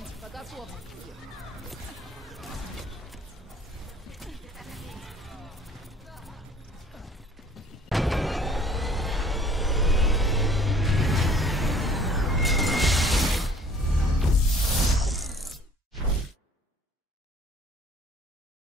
Бантик, по готовности.